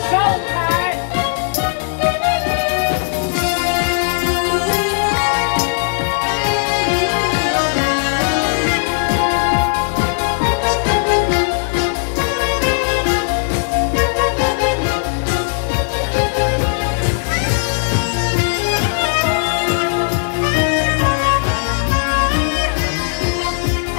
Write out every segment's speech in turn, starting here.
showtime.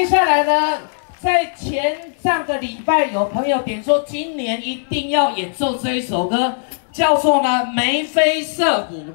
接下来呢，在前上个礼拜有朋友点说，今年一定要演奏这一首歌，叫做呢眉飞色舞，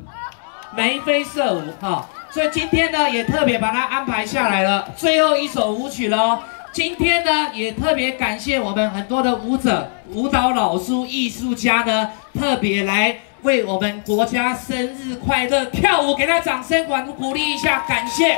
眉飞色舞哈。所以今天呢也特别把它安排下来了，最后一首舞曲喽。今天呢也特别感谢我们很多的舞者、舞蹈老师、艺术家呢，特别来为我们国家生日快乐跳舞，给他掌声管鼓励一下，感谢。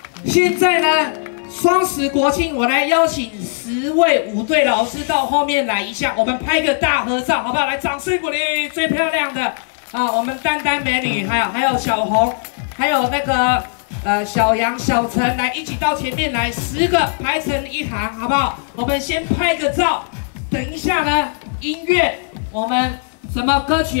现在呢，双十国庆，我来邀请十位舞队老师到后面来一下，我们拍个大合照，好不好？来，掌声鼓励最漂亮的啊，我们丹丹美女，还有还有小红，还有那个呃小杨、小陈，来一起到前面来，十个排成一行，好不好？我们先拍个照，等一下呢，音乐我们什么歌曲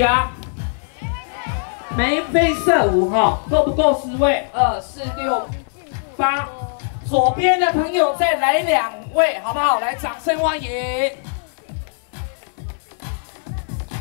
啊？眉飞色舞哈，够不够十位？二四六。八，左边的朋友再来两位，好不好？来，掌声欢迎。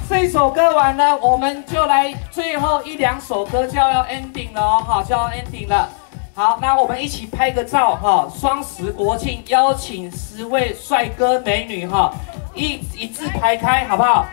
这首歌完了，我们就来最后一两首歌就要 ending 了哦，好，就要 ending 了。好，那我们一起拍个照哈。双十国庆，邀请十位帅哥美女哈，一一字排开，好不好？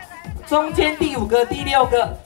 中间第五个、第六个、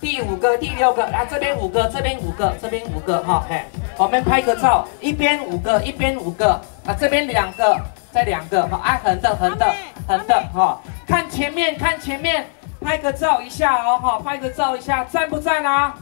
第五个、第六个，来这边五个，这边五个，这边五个，哈，嘿。我们拍个照，一边五个，一边五个，啊，这边两个，再两个，好，啊，横的，横的，横的，哈，看前面，看前面，拍个照一下哦，哈，拍个照一下，赞不赞啊？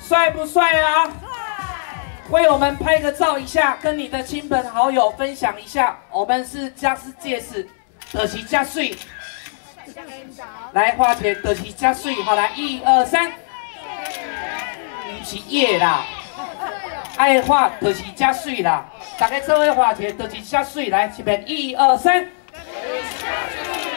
帅不帅啊？帅！为我们拍个照一下，跟你的亲朋好友分享一下，我们是家世界是德齐加税，来花钱德齐加税，好来，一二三，不是耶啦。爱画就是加水啦，大家做伙画起就是加水来，这边一二三，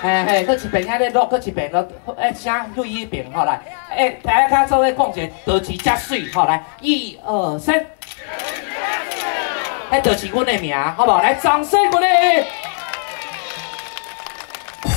嘿嘿，搁一边遐咧录，搁一边录，哎，声录一遍，好来，哎，大家做伙讲者就是加水，好来，一二三，哎，就是阮的名，好不好？来，掌声鼓励，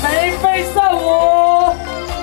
眉飞色舞，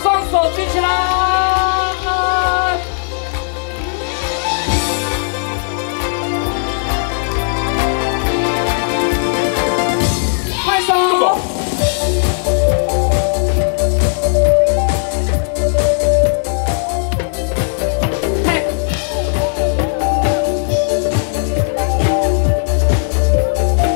双手举起来。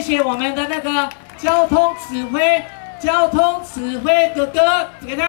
谢谢我们的那个交通指挥，交通指挥哥哥给他。